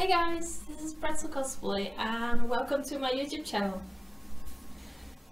Hey guys, this is Pretzl Cosplay and welcome to my YouTube channel.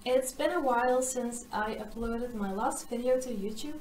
It's been a while since I uploaded my last video to YouTube.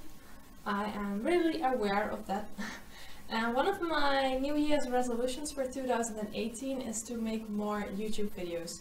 I am really aware of that. and one of my New Year's resolutions for 2018 is to make more YouTube videos.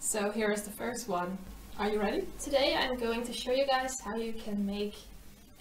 So here is the first one. Are you ready? Today I'm going to show you guys how you can make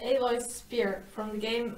Aloy's spear from the game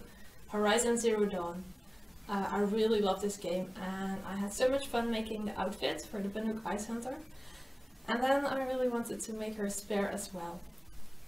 Horizon Zero Dawn. Uh, I really love this game and I had so much fun making the outfit for the Banuk Ice Hunter. And then I really wanted to make her spare as well.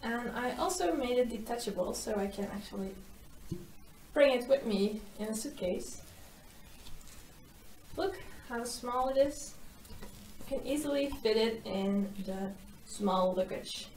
And I also made it detachable so I can actually bring it with me in a suitcase. Look how small it is. You can easily fit it in the small luggage.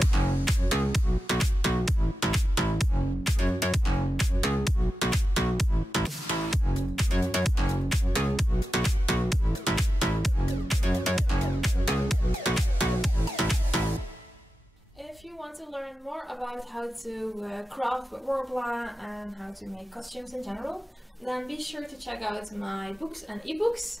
More about how to uh, craft with Worbla and how to make costumes in general, then be sure to check out my books and ebooks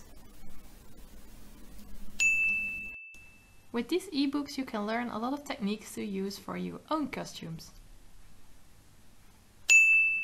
With these ebooks you can learn a lot of techniques to use for your own costumes.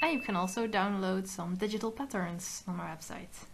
And you can also download some digital patterns on our website.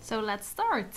So let's start!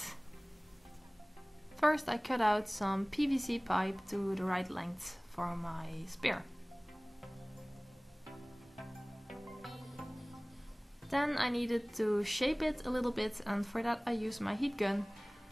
First I cut out some PVC pipe to the right length for my spear. Then I needed to shape it a little bit and for that I used my heat gun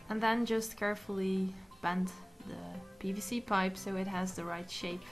and then just carefully bend the PVC pipe so it has the right shape.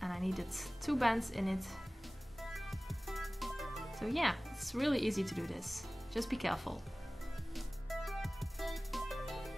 And I needed two bends in it. So yeah, it's really easy to do this. Just be careful.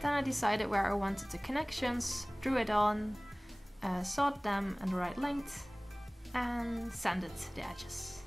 Then I decided where I wanted the connections, drew it on, uh, sawed them at the right length and sanded the edges.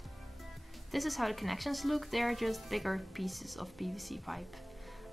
This is how the connections look, they're just bigger pieces of PVC pipe.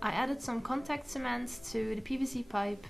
I added some contact cement to the PVC pipe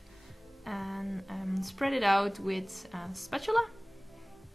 and um, spread it out with a spatula.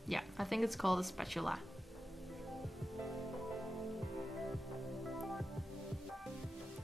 Yeah, I think it's called a spatula.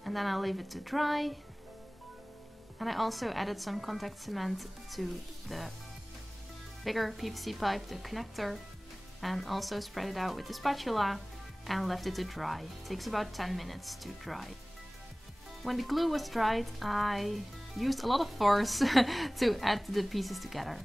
And then I'll leave it to dry. And I also added some contact cement to the bigger PVC pipe, the connector, and also spread it out with the spatula and left it to dry. It takes about 10 minutes to dry. When the glue was dried, I used a lot of force to add the pieces together.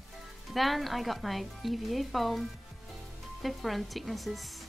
Then I got my EVA foam, different thicknesses,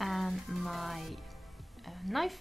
and my uh, knife.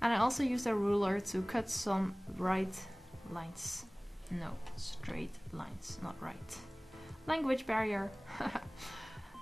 And I also used a ruler to cut some right lines. No, straight lines, not right. Language barrier.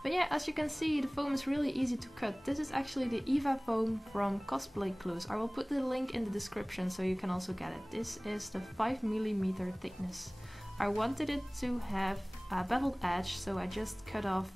But yeah, as you can see, the foam is really easy to cut. This is actually the Eva foam from Cosplay Clues. I will put the link in the description so you can also get it. This is the 5mm thickness. I wanted it to have a beveled edge, so I just cut off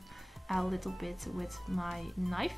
a little bit with my knife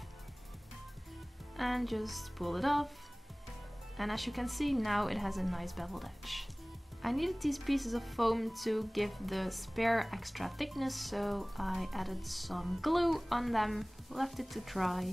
and just pull it off. And as you can see, now it has a nice beveled edge. I needed these pieces of foam to give the spear extra thickness, so I added some glue on them, left it to dry,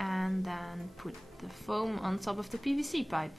and then put the foam on top of the PVC pipe.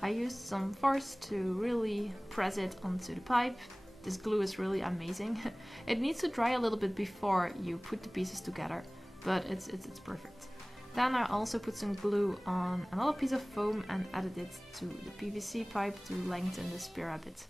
I used some force to really press it onto the pipe. This glue is really amazing. it needs to dry a little bit before you put the pieces together, but it's, it's, it's perfect. Then I also put some glue on another piece of foam and added it to the PVC pipe to lengthen the spear a bit.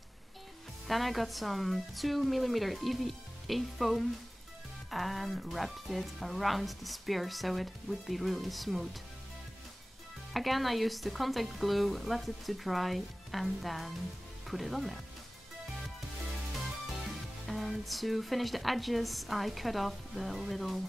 Then I got some 2mm EVA foam and wrapped it around the spear so it would be really smooth. Again I used the contact glue, left it to dry and then put it on there. And to finish the edges I cut off the little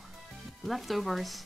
leftovers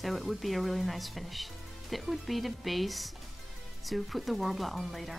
so it would be a really nice finish. That would be the base to put the Worbla on later.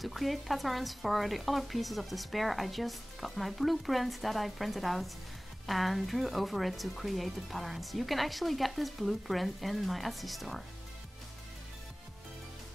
To create patterns for the other pieces of the spear I just got my blueprint that I printed out and drew over it to create the patterns. You can actually get this blueprint in my Etsy store.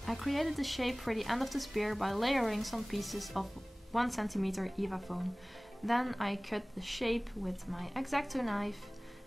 I created the shape for the end of the spear by layering some pieces of 1cm EVA foam. Then I cut the shape with my X-Acto knife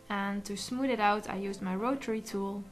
And to smooth it out, I used my rotary tool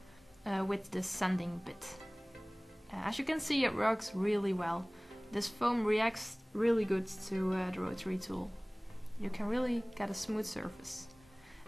uh, with the sanding bit. Uh, as you can see, it works really well. This foam reacts really good to uh, the rotary tool. You can really get a smooth surface.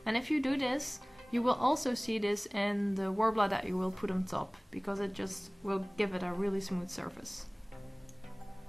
And if you do this, you will also see this in the Worbla that you will put on top, because it just will give it a really smooth surface.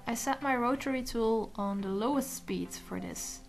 I set my rotary tool on the lowest speed for this.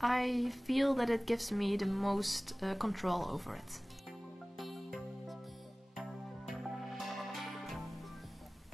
I feel that it gives me the most uh, control over it.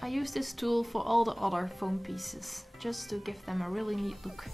I use this tool for all the other foam pieces, just to give them a really neat look.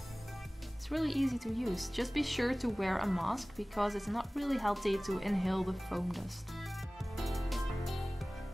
It's really easy to use, just be sure to wear a mask because it's not really healthy to inhale the foam dust.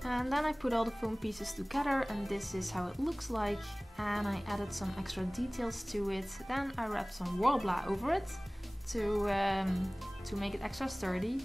And then I put all the foam pieces together and this is how it looks like. And I added some extra details to it. Then I wrapped some Worbla over it to, um, to make it extra sturdy.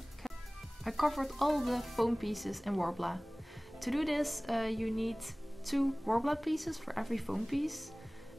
I covered all the foam pieces in Worbla. To do this uh, you need two Worbla pieces for every foam piece.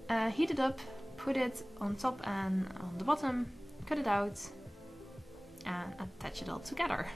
Uh, heat it up, put it on top and on the bottom, cut it out and attach it all together.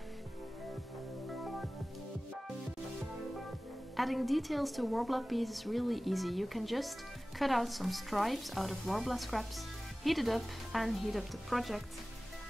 Adding details to Worbla piece is really easy. You can just cut out some stripes out of Worbla scraps, heat it up and heat up the project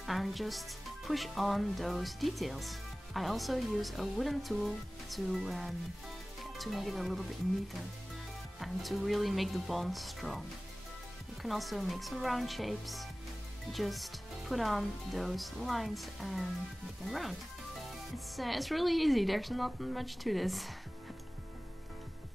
and just push on those details. I also use a wooden tool to, um, to make it a little bit neater and to really make the bond strong. You can also make some round shapes, just put on those lines and make them round. It's, uh, it's really easy, there's not much to this.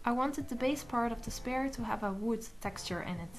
I wanted the base part of the spear to have a wood texture in it.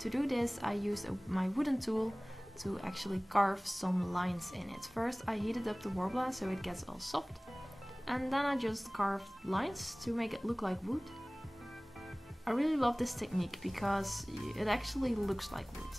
To do this I used my wooden tool to actually carve some lines in it. First I heated up the Worbla so it gets all soft and then I just carved lines to make it look like wood. I really love this technique because it actually looks like wood.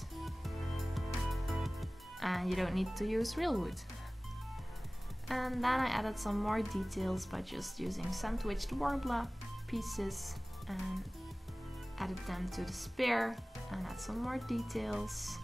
And you don't need to use real wood. And then I added some more details by just using sandwiched Worbla pieces and added them to the spear and add some more details.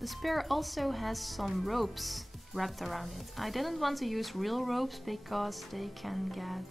The spear also has some ropes wrapped around it. I didn't want to use real ropes because they can get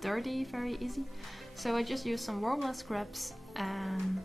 dirty very easy. So I just used some Worbla scraps and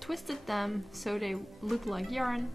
twisted them so they look like yarn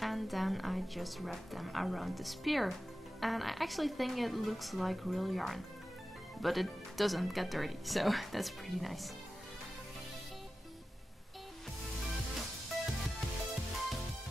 and then I just wrapped them around the spear and I actually think it looks like real yarn but it doesn't get dirty, so that's pretty nice.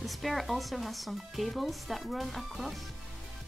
The spare also has some cables that run across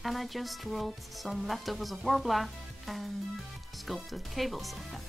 and I just rolled some leftovers of Worbla and sculpted cables of them.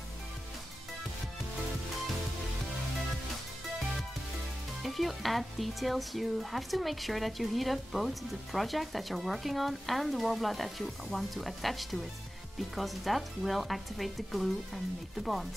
If you add details, you have to make sure that you heat up both the project that you're working on and the Worbla that you want to attach to it because that will activate the glue and make the bond.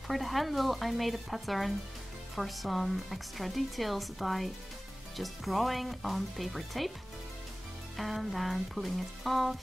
For the handle I made a pattern for some extra details by just drawing on paper tape and then pulling it off,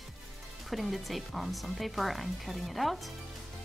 putting the tape on some paper and cutting it out.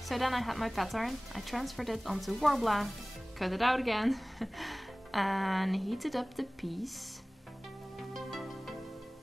So then I had my pattern, I transferred it onto Worbla, cut it out again and heated up the piece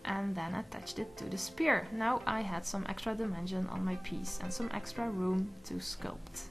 and then attached it to the spear. Now I had some extra dimension on my piece and some extra room to sculpt.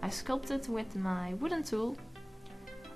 I sculpted with my wooden tool,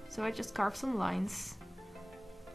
so I just carved some lines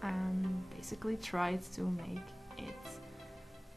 and basically tried to make it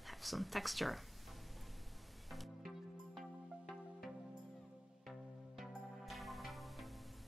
have some texture.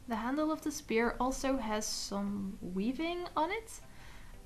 The handle of the spear also has some weaving on it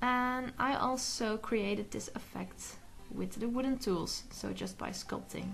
and I also created this effect with the wooden tools, so just by sculpting.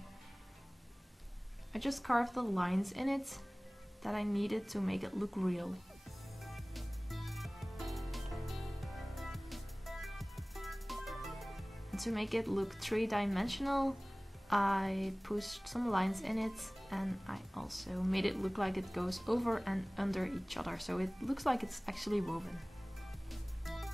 I just carved the lines in it that I needed to make it look real. And to make it look three-dimensional, I pushed some lines in it and I also made it look like it goes over and under each other, so it looks like it's actually woven.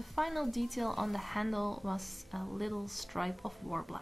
The final detail on the handle was a little stripe of Worbla.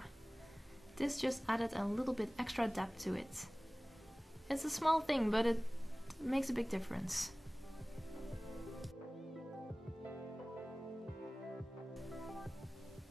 This just added a little bit extra depth to it. It's a small thing, but it makes a big difference.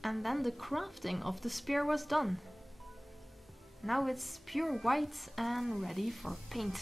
And then the crafting of the spear was done. Now it's pure white and ready for paint.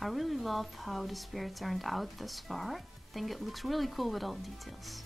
I really love how the spear turned out thus far. I think it looks really cool with all the details.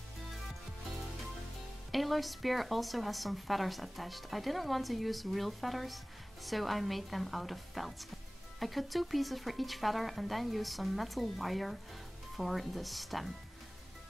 Aloy's spear also has some feathers attached. I didn't want to use real feathers, so I made them out of felt. I cut two pieces for each feather and then used some metal wire for the stem.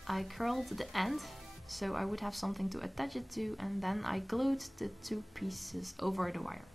I curled the end so I would have something to attach it to and then I glued the two pieces over the wire.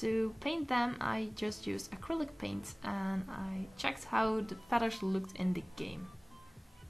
To paint them I just used acrylic paint and I checked how the feathers looked in the game.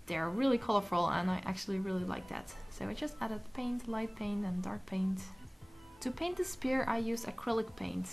They're really colorful and I actually really like that. So I just added paint, light paint and dark paint. To paint the spear I used acrylic paint.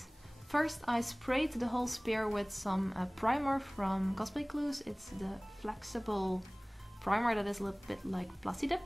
First I sprayed the whole spear with some uh, primer from Cosplay Clues. It's the flexible primer that is a little bit like Plasti-Dip.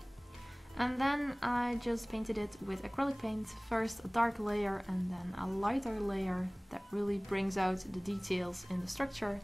And then I just painted it with acrylic paint. First a dark layer and then a lighter layer that really brings out the details in the structure.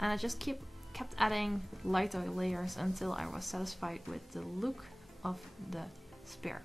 And I just keep kept adding lighter layers until I was satisfied with the look of the spear.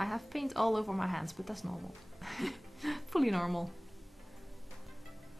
I have paint all over my hands, but that's normal. Fully normal.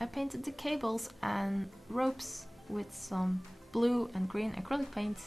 I painted the cables and ropes with some blue and green acrylic paint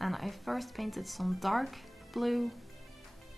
and I first painted some dark blue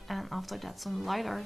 and after that some lighter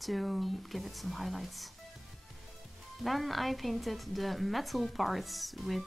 to give it some highlights. Then I painted the metal parts with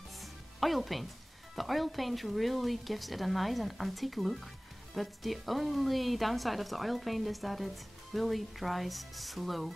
oil paint. The oil paint really gives it a nice and antique look, but the only downside of the oil paint is that it really dries slow.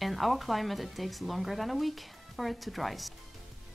In our climate it takes longer than a week for it to dry.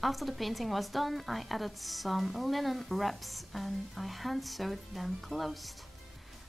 After the painting was done, I added some linen wraps and I hand sewed them closed.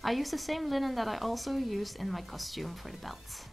I used the same linen that I also used in my costume for the belt.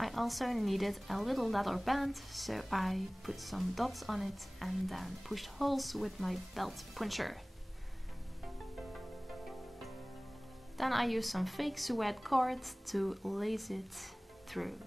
I also needed a little leather band, so I put some dots on it and then pushed holes with my belt puncher. Then I used some fake suede cord to lace it through.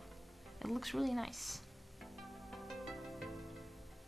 It looks really nice.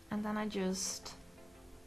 And then I just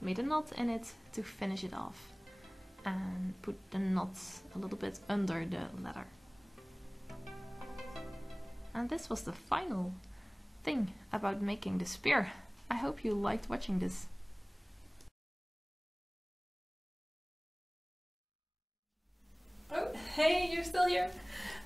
made a knot in it to finish it off and put the knot a little bit under the leather. And this was the final thing about making the spear. I hope you liked watching this. Oh, hey, you're still here?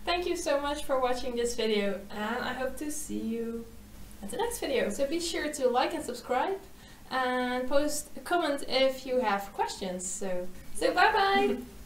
Thank you so much for watching this video and I hope to see you at the next video. So be sure to like and subscribe and post a comment if you have questions. So, so bye bye!